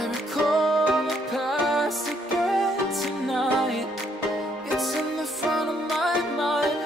I recall the past again tonight. It's in the front of my mind.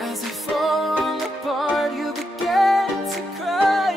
As I fall apart, you begin to cry.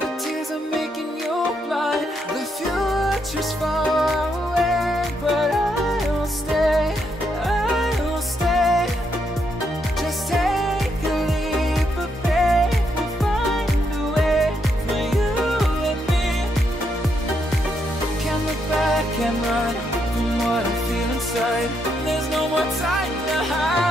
The tears are making you blind. The future's far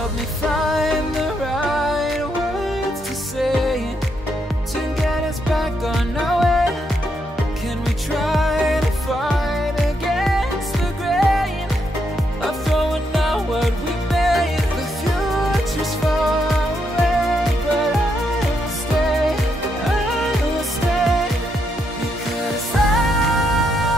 help me find the